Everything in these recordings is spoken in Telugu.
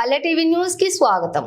పల్లె టీవీ న్యూస్కి స్వాగతం.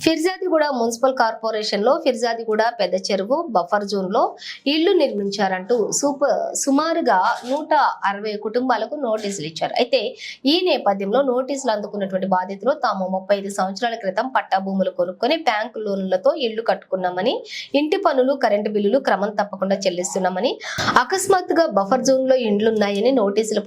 ఫిర్జాదిగూడ మున్సిపల్ కార్పొరేషన్లో ఫిర్జాదిగూడ పెద్ద చెరువు బఫర్ జోన్లో ఇళ్ళు నిర్మించారంటూ సూపర్ సుమారుగా నూట అరవై కుటుంబాలకు నోటీసులు ఇచ్చారు. అయితే ఈ నేపథ్యంలో నోటీసులు అందుకున్నటువంటి బాధితులు తాము ముప్పై ఐదు సంవత్సరాల క్రితం పట్టా భూములు కొనుక్కొని బ్యాంకు లోన్లతో ఇళ్ళు కట్టుకున్నామని ఇంటి పనులు కరెంటు బిల్లులు క్రమం తప్పకుండా చెల్లిస్తున్నామని అకస్మాత్తుగా బఫర్ జోన్లో ఇండ్లున్నాయని నోటీసులు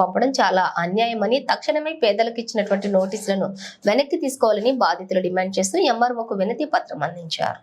పంపడం చాలా అన్యాయమని తక్షణమే పేదలకు ఇచ్చినటువంటి నోటీసులను వెనక్కి తీసుకోవాలని బాధితులు డిమాండ్ చేస్తూ ఎంఆర్ఓకు వినతి పత్రం అందించారు.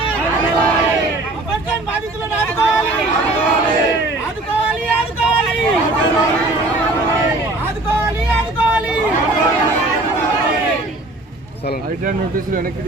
నోటీసులు వెనక్కి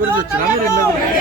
గురించి వచ్చినా మీరు ఇళ్ళ గురించి?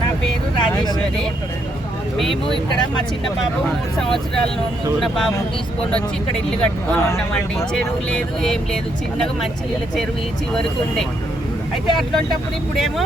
నా పేరు రాజేశ్వరి. మేము ఇక్కడ మా చిన్న బాబు మూడు సంవత్సరాల నుండి ఉన్న బాబు తీసుకొని వచ్చి ఇక్కడ ఇల్లు కట్టుకొని ఉన్నామండి. చెరువు లేదు ఏం లేదు. చిన్నగా మంచి నీళ్ళ చెరువు ఈ చివరకు ఉండే. అయితే అట్లాంటప్పుడు ఇప్పుడేమో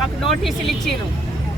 మాకు నోటీసులు ఇచ్చారు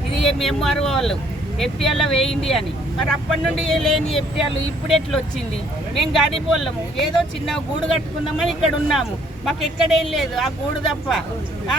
ఇది ఎంఆర్ఓ వాళ్ళు ఎఫ్టీఆర్లో వేయింది అని. మరి అప్పటి నుండి ఏ లేని ఎఫ్టీఆర్లు ఇప్పుడు ఎట్లా వచ్చింది? మేము గడిపోళ్ళము ఏదో చిన్న గూడు కట్టుకుందామని ఇక్కడ ఉన్నాము. మాకు ఎక్కడేం లేదు. ఆ గూడు తప్ప.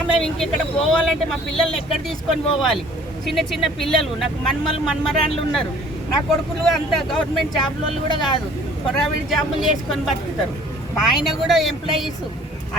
మేము ఇంకెక్కడ పోవాలంటే మా పిల్లల్ని ఎక్కడ తీసుకొని పోవాలి? చిన్న చిన్న పిల్లలు నాకు మన్మలు మన్మరాన్లు ఉన్నారు. నా కొడుకులు అంత గవర్నమెంట్ జాబ్ల కూడా కాదు. ప్రైవేట్ జాబులు చేసుకొని బతుకుతారు. మా ఆయన కూడా ఎంప్లాయీస్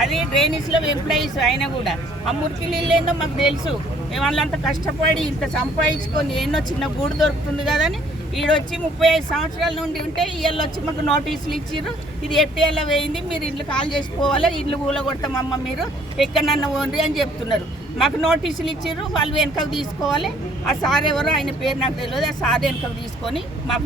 అది డ్రైనేజ్లో ఎంప్లాయీస్ ఆయన కూడా. ఆ మురికి నీళ్ళు ఏందో మాకు తెలుసు. మేము వాళ్ళంత కష్టపడి ఇంత సంపాదించుకొని ఎన్నో చిన్న గూడు దొరుకుతుంది కదని ఈడొచ్చి ముప్పై ఐదు సంవత్సరాల నుండి ఉంటే వీళ్ళు వచ్చి మాకు నోటీసులు ఇచ్చిర్రు. ఇది ఎట్టేలా వేయింది మీరు ఇల్లు కాల్ చేసిపోవాలి ఇల్లు కూలగొడతామమ్మ మీరు. ఎక్కడన్నా ఓన్రి అని చెప్తున్నారు. మాకు నోటీసులు ఇచ్చిర్రు వాళ్ళు వెనకకు తీసుకోవాలి. ఆ సార్ ఎవరో ఆయన పేరు నాకు తెలియదు ఆ సార్ వెనకకు తీసుకొని మాకు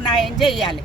న్యాయం చేయాలి.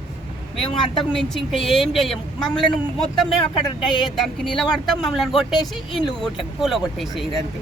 మేము అంతకు మించి ఇంకా ఏం చేయము. మమ్మల్ని మొత్తం మేము అక్కడ దానికి నిలబడతాం మమ్మల్ని కొట్టేసి ఇల్లు ఊట్లకు కూల కొట్టేసి అంతే.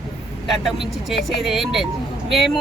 అంతకు మించి చేసేది ఏం లేదు. మేము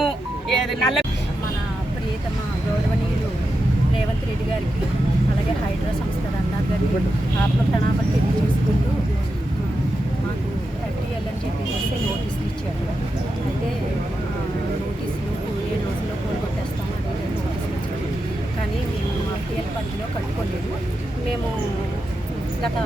ఏది నల్ల మన ప్రియతమ గౌరవనీయులు రేవంత్ రెడ్డి గారికి అలాగే హైడ్రా సంస్థ అన్నారు గారికి ఆత్మ ప్రణామాలు తెలియజేసుకుంటూ మాకు ఎఫ్టీఎల్ అని చెప్పి నోటీస్ ఇచ్చారు అయితే నోటీసులు ఏడు రోజుల్లో కోలుకొట్టేస్తాం అని నోటీసులు ఇచ్చారు కానీ మేము మా పిఎల్ పరిధిలో కట్టుకోలేదు. మేము గత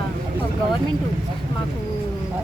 గవర్నమెంట్ మాకు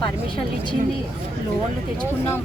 పర్మిషన్లు ఇచ్చింది లోన్లు తెచ్చుకున్నాం.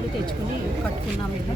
పూలు తెచ్చుకుని కట్టుకున్నాం ఇల్లు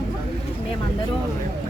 మేమందరం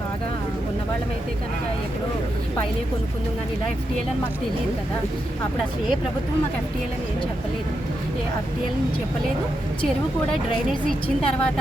బాగా ఉన్నవాళ్ళమైతే కనుక ఎక్కడో పైనే కొనుక్కుందాం కానీ ఇలా ఎఫ్టీఎల్ అని మాకు తెలియదు కదా. అప్పుడు అసలు ఏ ప్రభుత్వం మాకు ఎఫ్టీఎల్ అని ఏం చెప్పలేదు. ఏ ఎఫ్టీఎల్ అని చెప్పలేదు. చెరువు కూడా డ్రైనేజ్ ఇచ్చిన తర్వాత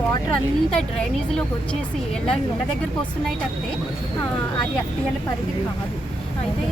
వాటర్ అంతా డ్రైనేజీలోకి వచ్చేసి ఇళ్ళ ఇళ్ళ దగ్గరకు వస్తున్నాయి తప్పితే అది ఎఫ్టీఎల్ పరిధి కాదు. అయితే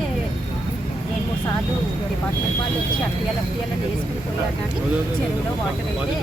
రెండు మూడు సార్లు డిపార్ట్మెంట్ వాళ్ళు వచ్చి అఫ్టీఎల్ అని వేసుకుని పోయారు కానీ చెరువులో వాటర్ అయితే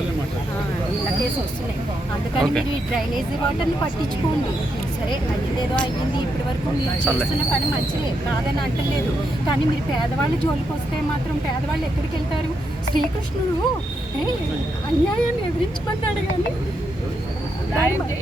ఆ, ఇళ్ళకేసి వస్తున్నాయి. అందుకని మీరు ఈ డ్రైనేజీ వాటర్ని పట్టించుకోండి. సరే అయ్యిందేదో అయ్యింది ఇప్పటి వరకు మీరు చేస్తున్న పని మంచిదే కాదని అంటలేదు కానీ మీరు పేదవాళ్ళు జోలికి వస్తే మాత్రం పేదవాళ్ళు ఎక్కడికి వెళ్తారు? శ్రీకృష్ణుడు అన్యాయాన్ని ఎదిరించమన్నాడు కానీ. ధర్మాన్ని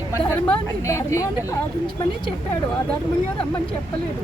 ధర్మాన్ని. పాటించమని చెప్పాడు. అధర్మంగా రమ్మని చెప్పలేదు.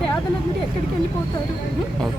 పేదలందరూ ఎక్కడికి వెళ్ళిపోతారు?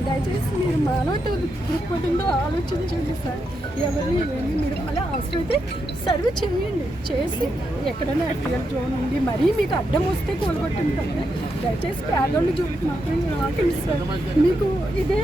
దయచేసి మీరు మానవత దృక్పథంలో ఆలోచించండి సార్. ఎవరు ఏమి మీరు అలా అవసరమైతే సర్వ్ చేయండి. చేసి ఎక్కడైనా ఎఫ్టీఎల్ జోన్ ఉంది మరీ మీకు అడ్డం వస్తే కూలగొట్టండి తప్ప దయచేసి పేదోళ్ళు జోలికి మాత్రం రాకండి సార్. మీకు ఇదే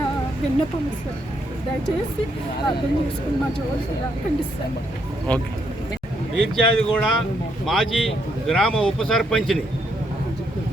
నా విన్నపం సార్. దయచేసి అర్థం చేసుకుని మా జోలికి రాకండి సార్. మీర్జాది కూడా మాజీ గ్రామ ఉప సర్పంచ్ని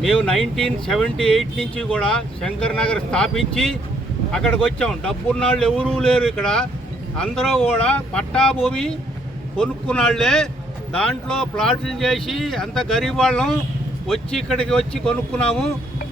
మేము నైన్టీన్ సెవెంటీ ఎయిట్ నుంచి కూడా శంకర్ నగర్ స్థాపించి అక్కడికి వచ్చాం. డబ్బున్నాళ్ళు ఎవరూ లేరు ఇక్కడ. అందరూ కూడా పట్టా భూమి కొనుక్కున్నాళ్ళే దాంట్లో ప్లాట్లు చేసి అంత గరీబ్ వాళ్ళం వచ్చి ఇక్కడికి వచ్చి కొనుక్కున్నాము.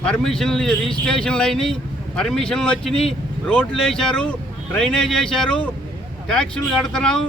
పర్మిషన్లు రిజిస్ట్రేషన్లు అయినాయి. పర్మిషన్లు వచ్చినాయి. రోడ్లు వేశారు. డ్రైనేజ్ వేశారు ట్యాక్సులు కడుతున్నాం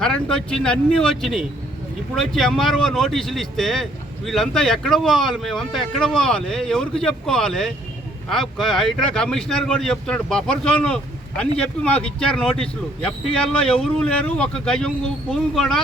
కరెంట్ వచ్చింది అన్నీ వచ్చినాయి. ఇప్పుడు వచ్చి ఎంఆర్ఓ నోటీసులు ఇస్తే వీళ్ళంతా ఎక్కడ పోవాలి? మేమంతా ఎక్కడ పోవాలి? ఎవరికి చెప్పుకోవాలి? హైడ్రా కమిషనర్ కూడా చెప్తున్నాడు బఫర్ జోన్ అని చెప్పి మాకు ఇచ్చారు నోటీసులు. ఎఫ్టీఎల్లో ఎవరూ లేరు ఒక గజం భూమి కూడా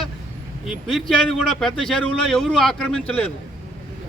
ఈ పీర్చేది కూడా పెద్ద చెరువులో ఎవరూ ఆక్రమించలేదు.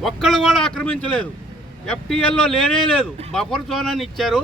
ఒక్కళ్ళు కూడా ఆక్రమించలేదు. ఎఫ్టీఎల్లో లేనే లేదు. బఫర్ జోన్ అని ఇచ్చారు.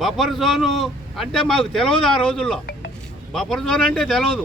బఫర్ జోను అంటే మాకు తెలియదు ఆ రోజుల్లో. బఫర్ జోన్ అంటే తెలియదు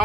ఆ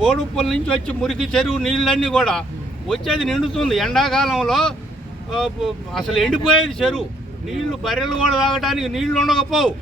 బోడుప్పల నుంచి వచ్చి మురికి చెరువు నీళ్ళన్నీ కూడా వచ్చేది నిండుతుంది. ఎండాకాలంలో అసలు ఎండిపోయేది చెరువు. నీళ్ళు బర్రెలు కూడా తాగడానికి నీళ్ళు ఉండకపోవు.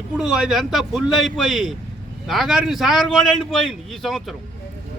ఇప్పుడు అదంతా ఫుల్ అయిపోయి నాగార్జున సాగర్ కూడా ఎండిపోయింది ఈ సంవత్సరం.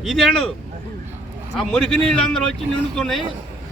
ఇది ఎండదు. ఆ మురికి నీళ్ళు అందరూ వచ్చి నిండుతున్నాయి.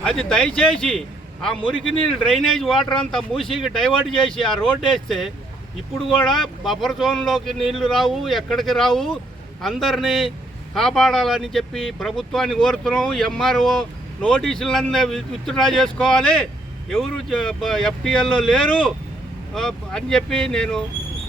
అది దయచేసి ఆ మురికి నీళ్ళు డ్రైనేజ్ వాటర్ అంతా మూసికి డైవర్ట్ చేసి ఆ రోడ్డు వేస్తే ఇప్పుడు కూడా బఫర్ జోన్లోకి నీళ్ళు రావు ఎక్కడికి రావు అందరినీ కాపాడాలని చెప్పి ప్రభుత్వాన్ని కోరుతున్నాం ఎంఆర్ఓ నోటీసులన్నీ విత్డ్రా చేసుకోవాలి. ఎవరు ఎఫ్టీఎల్లో లేరు అని చెప్పి నేను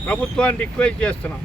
ప్రభుత్వాన్ని రిక్వెస్ట్ చేస్తున్నాను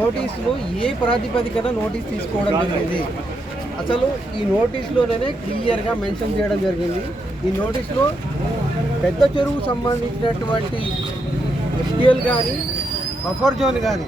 నోటీసులు ఏ ప్రాతిపదికన నోటీస్ తీసుకోవడం జరిగింది? అసలు ఈ నోటీసులోనే క్లియర్గా మెన్షన్ చేయడం జరిగింది. ఈ నోటీసులో పెద్ద చెరువు సంబంధించినటువంటి ఎస్టీఎల్ కానీ బఫర్ జోన్ కానీ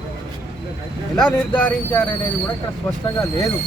ఎలా నిర్ధారించారనేది కూడా ఇక్కడ స్పష్టంగా లేదు.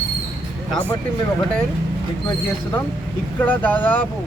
కాబట్టి మేము ఒకటే రిక్వెస్ట్ చేస్తున్నాం. ఇక్కడ దాదాపు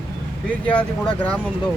పీర్జాతి కూడా గ్రామంలో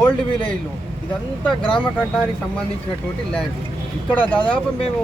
ఓల్డ్ విలేజ్లో ఇదంతా గ్రామ కంఠానికి సంబంధించినటువంటి ల్యాండ్. ఇక్కడ దాదాపు మేము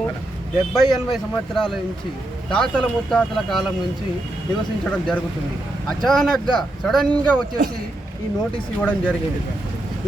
డెబ్బై ఎనభై సంవత్సరాల నుంచి తాతల ముత్తాతల కాలం నుంచి నివసించడం జరుగుతుంది. అచానక్గా సడన్గా వచ్చేసి ఈ నోటీస్ ఇవ్వడం జరిగింది.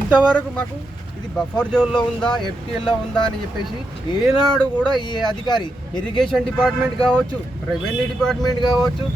ఇంతవరకు మాకు ఇది బఫర్ జోన్లో ఉందా ఎఫ్టీఎల్లో ఉందా అని చెప్పేసి ఏనాడు కూడా ఈ అధికారి ఇరిగేషన్ డిపార్ట్మెంట్ కావచ్చు రెవెన్యూ డిపార్ట్మెంట్ కావచ్చు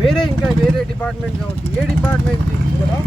వేరే ఇంకా వేరే డిపార్ట్మెంట్ కావచ్చు ఏ డిపార్ట్మెంట్ కూడా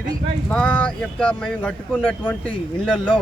ఇది మా యొక్క మేము కట్టుకున్నటువంటి ఇళ్ళల్లో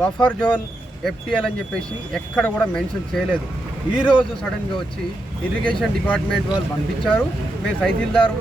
బఫర్ జోన్ ఎఫ్టీఎల్ అని చెప్పేసి ఎక్కడ కూడా మెన్షన్ చేయలేదు. ఈరోజు సడన్గా వచ్చి ఇరిగేషన్ డిపార్ట్మెంట్ వాళ్ళు పంపించారు. మేము తహసీల్దార్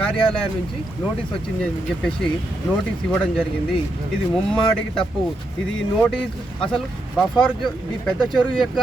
కార్యాలయం నుంచి నోటీస్ వచ్చింది అని చెప్పేసి నోటీస్ ఇవ్వడం జరిగింది. ఇది ముమ్మాడికి తప్పు. ఇది నోటీస్ అసలు బఫర్ జో ఈ పెద్ద చెరువు యొక్క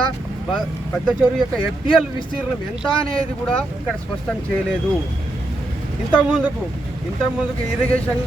పెద్ద చెరువు యొక్క ఎఫ్టీఎల్ విస్తీర్ణం ఎంత అనేది కూడా ఇక్కడ స్పష్టం చేయలేదు. ఇంతకుముందుకు ఇంతకుముందుకు ఇరిగేషన్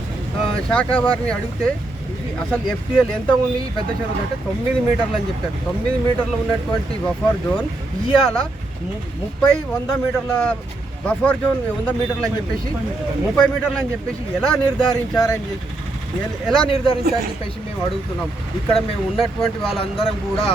శాఖ వారిని అడిగితే ఇది అసలు ఎఫ్టీఎల్ ఎంత ఉంది? ఈ పెద్ద చెరువు అంటే తొమ్మిది మీటర్లు అని చెప్పారు. తొమ్మిది మీటర్లు ఉన్నటువంటి బఫర్ జోన్ ఇవాళ ముప్పై వంద మీటర్ల బఫర్ జోన్ వంద మీటర్లు అని చెప్పేసి ముప్పై మీటర్లు అని చెప్పేసి ఎలా నిర్ధారించారని చెప్పి ఎలా నిర్ధారించారని చెప్పేసి మేము అడుగుతున్నాం. ఇక్కడ మేము ఉన్నటువంటి వాళ్ళందరం కూడా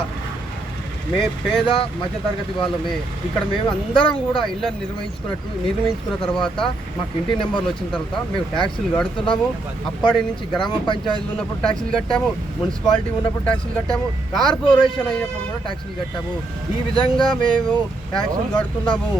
మే పేద మధ్యతరగతి వాళ్ళమే. ఇక్కడ మేము అందరం కూడా ఇళ్ళని నిర్వహించుకున్నట్టు నిర్వహించుకున్న తర్వాత మాకు ఇంటి నెంబర్లు వచ్చిన తర్వాత మేము ట్యాక్సీలు కడుతున్నాము. అప్పటి నుంచి గ్రామ పంచాయతీలు ఉన్నప్పుడు ట్యాక్సీలు కట్టాము. మున్సిపాలిటీ ఉన్నప్పుడు ట్యాక్సీలు కట్టాము. కార్పొరేషన్ అయినప్పుడు కూడా ట్యాక్సీలు కట్టాము. ఈ విధంగా మేము ట్యాక్సీలు కడుతున్నాము.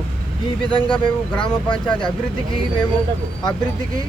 ఈ విధంగా మేము గ్రామ పంచాయతీ అభివృద్ధికి మేము అభివృద్ధికి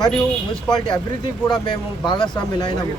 మరియు మున్సిపాలిటీ అభివృద్ధికి కూడా మేము భాగస్వాములు అయినాము.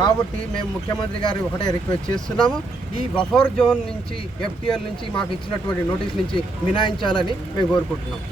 కాబట్టి మేము ముఖ్యమంత్రి గారి ఒకటే రిక్వెస్ట్ చేస్తున్నాము. ఈ బఫర్ జోన్ నుంచి ఎఫ్టీఎల్ నుంచి మాకు ఇచ్చినటువంటి నోటీస్ నుంచి మినాయించాలని మేము కోరుకుంటున్నాం